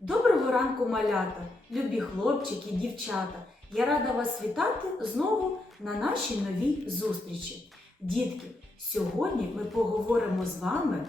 Доброго ранку, малята, любі хлопчики, дівчата. Я рада вас вітати знову на нашій новій зустрічі. Дітки, сьогодні ми поговоримо з вами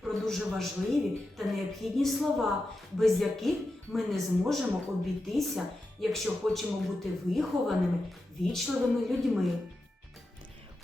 про дуже важливі та необхідні слова, без яких ми не зможемо обійтися, якщо хочемо бути вихованими, вічливими людьми.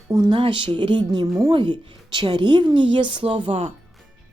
У нашій рідній мові чарівні є слова.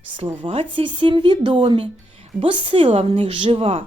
Слова ці всім відомі, бо сила в них жива.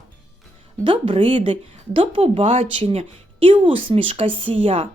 Добрий день, до побачення і усмішка сія.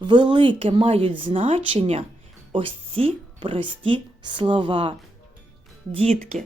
Велике мають значення ось ці прості слова. Дітки,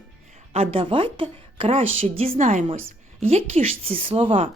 а давайте краще дізнаємось, які ж ці слова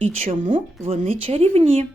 і чому вони чарівні.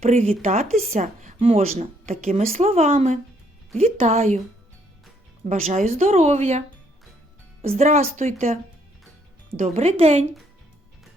Привітатися можна такими словами: Вітаю! Бажаю здоров'я! Здрастуйте! Добрий день!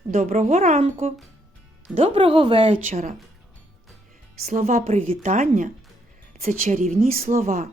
Доброго ранку! Доброго вечора! Слова привітання це чарівні слова.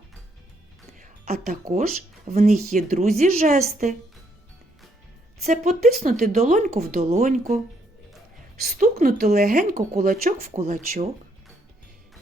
А також в них є друзі жести. Це потиснути долоньку в долоньку, стукнути легенько кулачок в кулачок,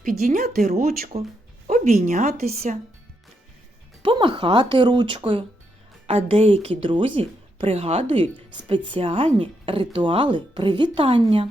підійняти ручку, обійнятися, помахати ручкою. А деякі друзі пригадують спеціальні ритуали привітання.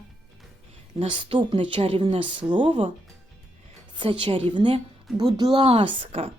Наступне чарівне слово це чарівне будь ласка.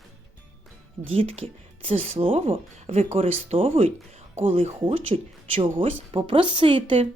Дітки, це слово використовують, коли хочуть чогось попросити.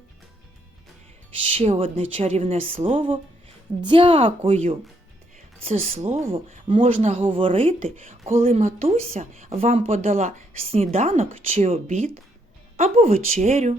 Ще одне чарівне слово дякую. Це слово можна говорити, коли матуся вам подала сніданок чи обід або вечерю.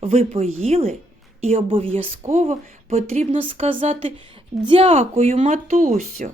Ви поїли і обов'язково потрібно сказати дякую, матусю.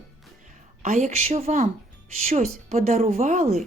А якщо вам щось подарували,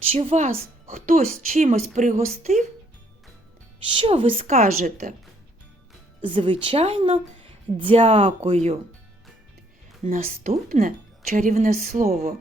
чи вас хтось чимось пригостив, що ви скажете? Звичайно, дякую. Наступне чарівне слово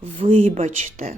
вибачте.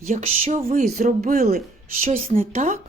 Якщо ви зробили щось не так,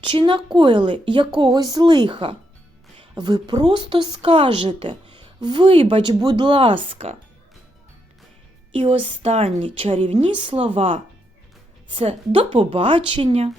чи накоїли якогось лиха, ви просто скажете Вибач, будь ласка. І останні чарівні слова це до побачення,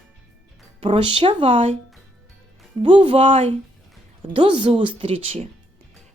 прощавай, бувай, до зустрічі.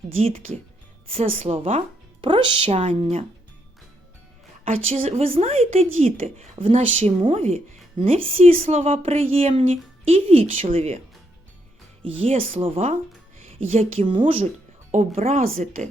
Дітки, це слова прощання. А чи ви знаєте, діти, в нашій мові не всі слова приємні і вічливі. Є слова, які можуть образити.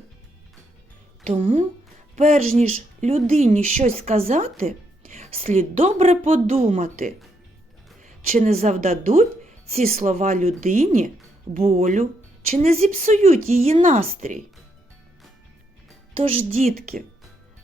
Тому, перш ніж людині щось сказати, слід добре подумати, чи не завдадуть ці слова людині болю, чи не зіпсують її настрій. Тож, дітки,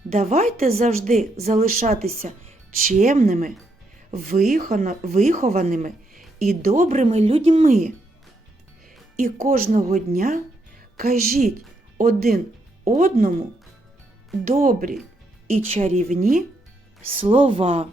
давайте завжди залишатися чемними, вихованими і добрими людьми. І кожного дня кажіть один одному добрі і чарівні слова.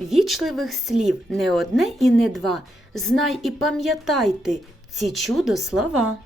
Вічливих слів не одне і не два. Знай і пам'ятайте ці чудо слова.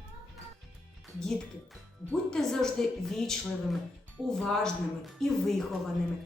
Дітки, будьте завжди вічливими, уважними і вихованими.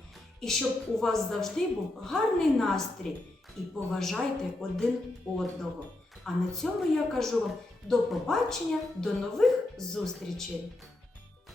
І щоб у вас завжди був гарний настрій і поважайте один одного. А на цьому я кажу вам до побачення, до нових зустрічей!